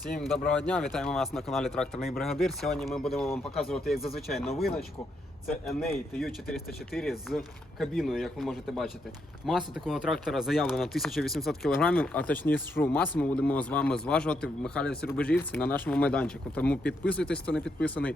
Всім доброго дня, вітаємо вас на каналі Тракторний Бригадир. Сьогодні ми будемо вам показувати, як зазвичай, новиночку. Це NA TU404 з кабіною, як ви можете бачити. Маса такого трактора заявлена 1800 кг, а точніше масу ми будемо з вами зважувати в Михайлівці Рубежівці на нашому майданчику. Тому підписуйтесь, хто не підписаний.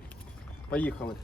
Поїхали.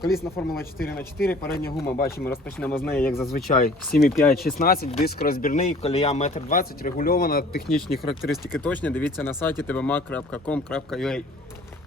Колісна формула 4х4, передня гума, бачимо, розпочнемо з неї, як зазвичай. 7,5-16, диск розбірний, колія 1,20 м, регульована, технічні характеристики точні. Дивіться на сайті tvma.com.ua.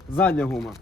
Задня гума.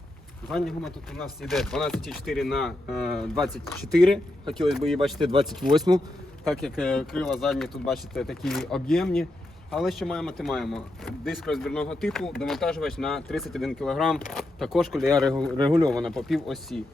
Задня гума тут у нас йде 12,4 на е, 24. Хотілося б її бачити 28. Так як е, крила задні тут бачите такі об'ємні. Але що маємо, ти маємо. Диск розбірного типу, довантажувач на 31 кг. Також колія регульована по пів осі.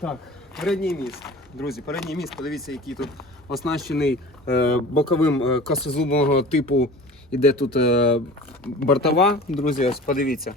Так, передній міст. Друзі, передній міст, подивіться, який тут оснащений е, боковим е, косозубного типу. Іде тут е, бортова, друзі, ось подивіться.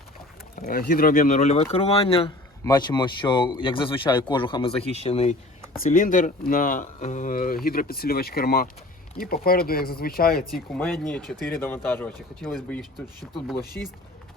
Е, гідрооб'ємне рульове керування. Бачимо, що, як зазвичай, кожухами захищений циліндр на е, гідропідсилювач керма. І попереду, як зазвичай, ці кумедні 4 довантажувачі. Хотілося б їх, щоб тут було 6,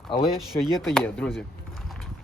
але що є, то є, друзі.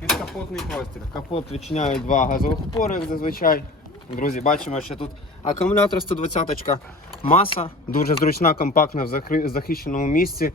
Підкапотний простір. Капот відчиняє два газових упори, як зазвичай. Друзі, бачимо, що тут акумулятор 120-ка, маса, дуже зручна, компактна в захищеному місці.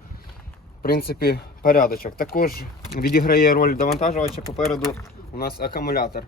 В принципі, порядочок. Також відіграє роль довантажувача попереду у нас акумулятор.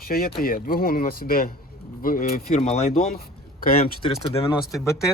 Що є, то є. Двигун у нас іде е, фірма Лайдонг, КМ490 БТ,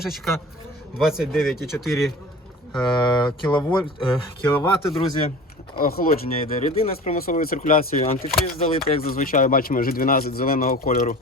29,4 е, кіловольт, е, друзі. Охолодження йде рідина з примусовою циркуляцією, антифріз залитий, як зазвичай бачимо, G12 зеленого кольору.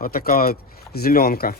Отака от зеленка.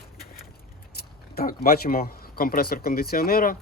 Так, бачимо компресор кондиціонера,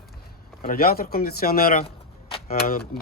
радіатор кондиціонера.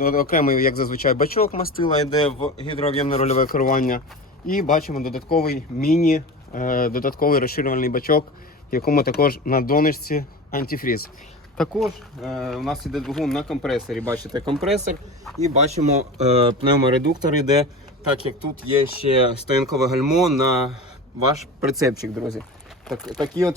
Е, Окремий, як зазвичай, бачок мастила йде в гідрооб'ємне рольове керування. І бачимо додатковий міні, е, додатковий розширювальний бачок, в якому також на донечці антифріз. Також е, у нас іде двигун на компресорі. Бачите компресор і бачимо е, пневморедуктор іде, так як тут є ще стоянкове гальмо на ваш прицепчик, друзі. Так, такі от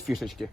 фішечки.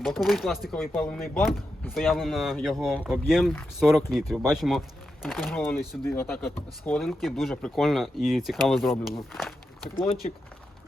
Боковий пластиковий паливний бак, заявлено його об'єм 40 літрів. Бачимо, інтегрований сюди отак от сходинки, дуже прикольно і цікаво зроблено. Циклончик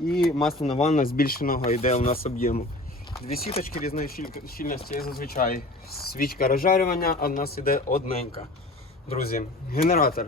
і масляна ванна збільшеного йде у нас об'єму. Дві сіточки різної щільності, зазвичай. Свічка розжарювання, а в нас іде одненька. Друзі, генератор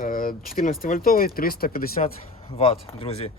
е, 14 вольтовий, 350 Вт, друзі.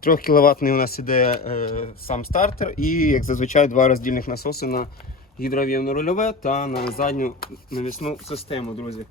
3, кіловатний у нас іде е, сам стартер і, як зазвичай, два роздільних насоси на гідрооб'ємне рульове та на задню навісну систему, друзі.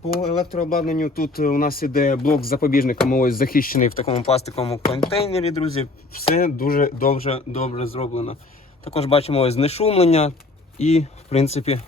По електрообладнанню тут у нас іде блок з запобіжниками, ось захищений в такому пластиковому контейнері, друзі. Все дуже добре, добре зроблено. Також бачимо ось знешумлення і, в принципі,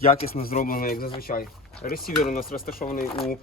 якісно зроблено, як зазвичай. Ресівер у нас розташований у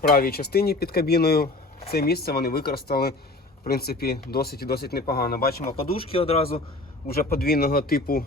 правій частині під кабіною. Це місце вони використали в принципі досить і досить непогано. Бачимо подушки одразу уже подвійного типу.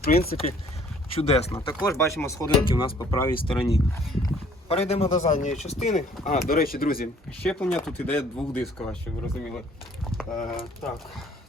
В принципі, чудесно. Також бачимо сходинки у нас по правій стороні. Перейдемо до задньої частини. А, до речі, друзі, щеплення тут іде двохдискове, щоб ви розуміли. Е, так,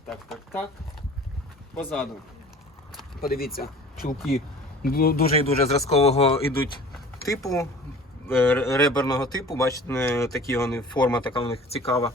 так, так, так. Позаду. Подивіться, чулки дуже і дуже зразкового йдуть типу, е, реберного типу. Бачите, такі вони, форма така у них цікава.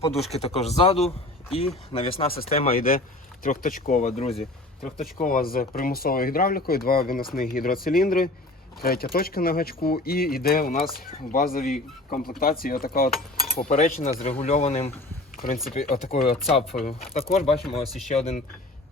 Подушки також ззаду. І навісна система йде трьохточкова, друзі. Трьохточкова з примусовою гідравлікою, два виносних гідроциліндри, третя точка на гачку і йде у нас в базовій комплектації отака от поперечина з регульованим в принципі, отакою от цапфою. Також бачимо ось ще один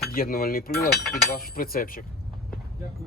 під'єднувальний прилад під ваш прицепчик.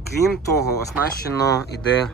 Крім того, оснащено йде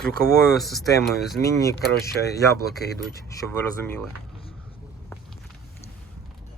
крюковою системою. Змінні коротше, яблуки йдуть, щоб ви розуміли.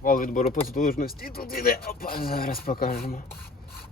Вал відбору потужності. Тут іде. Опа, зараз покажемо.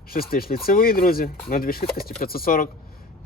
Шестишліцевий, друзі, на дві швидкості 540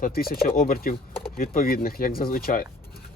та 1000 обертів відповідних, як зазвичай.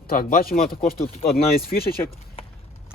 Так, бачимо також тут одна із фішечок.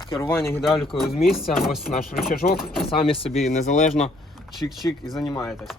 Керування гідравлікою з місця. Ось наш рычажок. Самі собі незалежно чик-чик і займаєтесь.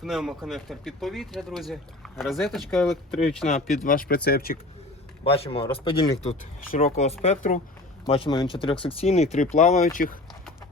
Пневмоконектор під повітря, друзі. Розеточка електрична під ваш прицепчик. Бачимо розподільник тут широкого спектру. Бачимо він чотирьохсекційний, три плаваючих.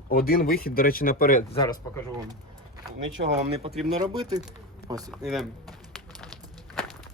Один вихід, до речі, наперед. Зараз покажу вам. Нічого вам не потрібно робити. Ось, йдемо.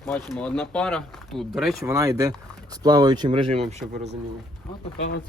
Бачимо одна пара. Тут, до речі, вона йде з плаваючим режимом, щоб ви розуміли. Ось така от,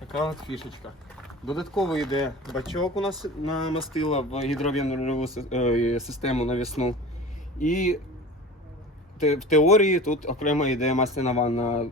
така от фішечка. Додатково йде бачок у нас на мастила в рульову е, систему навісну. І в теорії тут окремо йде масляна ванна.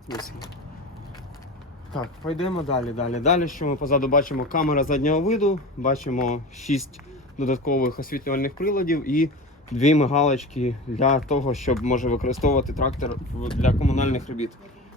Так, пойдемо далі, далі. Далі, що ми позаду бачимо камера заднього виду, бачимо 6 додаткових освітлювальних приладів і дві мигалочки для того, щоб може використовувати трактор для комунальних робіт.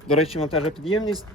До речі, вантажопідємність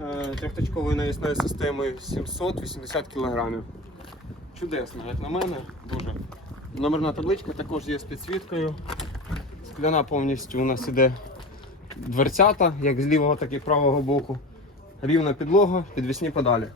е, трьохточкової навісної системи 780 кг. Чудесно, як на мене, дуже. Номерна табличка також є з підсвіткою. Скляна повністю у нас іде дверцята, як з лівого, так і правого боку. Рівна підлога, підвісні подалі.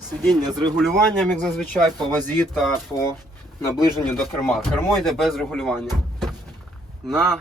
Сидіння з регулюванням, як зазвичай, по вазі та по наближенню до керма. Кермо йде без регулювання. На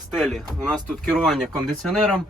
стелі у нас тут керування кондиціонером,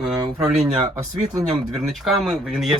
е, управління освітленням, двірничками. Він є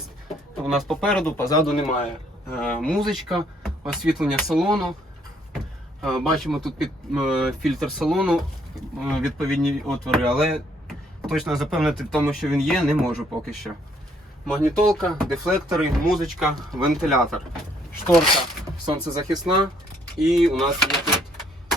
у нас попереду, позаду немає. Е, Музичка, освітлення салону. Е, Бачимо тут під фільтр салону, відповідні отвори, але точно запевнити в тому, що він є, не можу поки що. Магнітолка, дефлектори, музичка, вентилятор, шторка сонцезахисна і у нас є тут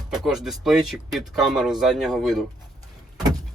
також дисплейчик під камеру заднього виду.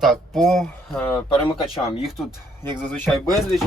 Так, по е, перемикачам. Їх тут, як зазвичай, безліч.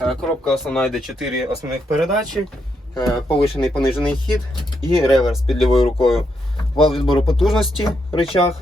Е, коробка основна йде 4 основних передачі, е, повишений понижений хід і реверс під лівою рукою. Вал відбору потужності, рычаг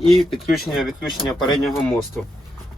і підключення відключення переднього мосту.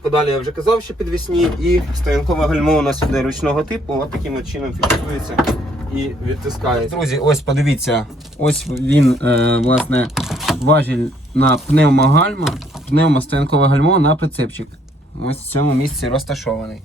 Подалі я вже казав, що підвісні, і стоянкове гальмо у нас іде ручного типу, от таким чином фіксується і відтискається. Друзі, ось подивіться, ось він, е, власне, важіль на пневмогальма, пневмостоянкове гальмо на прицепчик. Ось в цьому місці розташований.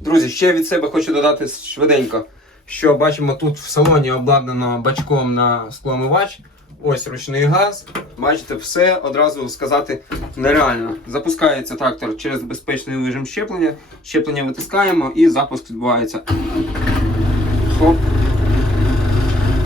Друзі, ще від себе хочу додати швиденько, що бачимо тут в салоні обладнано бачком на скломивач. Ось ручний газ. Бачите, все одразу сказати нереально. Запускається трактор через безпечний режим щеплення. Щеплення витискаємо і запуск відбувається.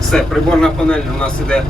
Все, приборна панель у нас іде.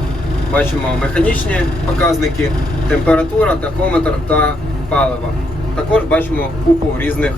Бачимо механічні показники, температура, тахометр та паливо. Також бачимо купу різних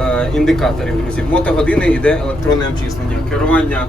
е, індикаторів, друзі. Мотогодини йде електронне обчислення. Керування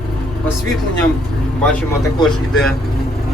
освітленням. Бачимо, також йде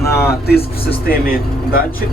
на тиск в системі датчик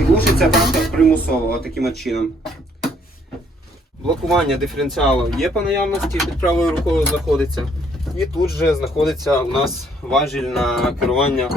і глушиться трактор примусово, отаким от чином. Блокування диференціалу є по наявності, під правою рукою знаходиться. І тут же знаходиться у нас важіль на керування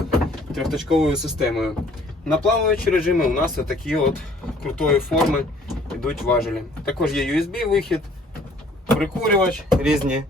трьохточковою системою. На плаваючі режими у нас такі от крутої форми йдуть важелі. Також є USB-вихід, прикурювач, різні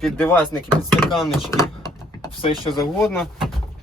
піддевайсники, підстаканнички, все що завгодно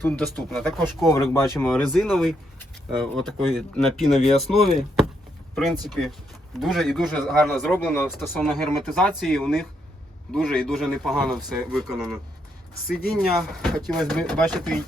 тут доступно. Також коврик бачимо резиновий, е, отакий на піновій основі. В принципі, дуже і дуже гарно зроблено. Стосовно герметизації, у них дуже і дуже непогано все виконано. Сидіння хотілося б бачити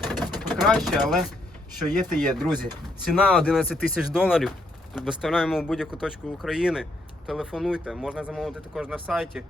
покраще, але що є, те є. Друзі, ціна 11 тисяч доларів. Тут доставляємо в будь-яку точку України. Телефонуйте, можна замовити також на сайті.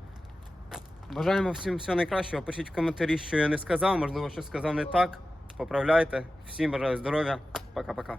Бажаємо всім всього найкращого. Пишіть в коментарі, що я не сказав, можливо, що сказав не так. Поправляйте. Всім бажаю здоров'я. Пока-пока.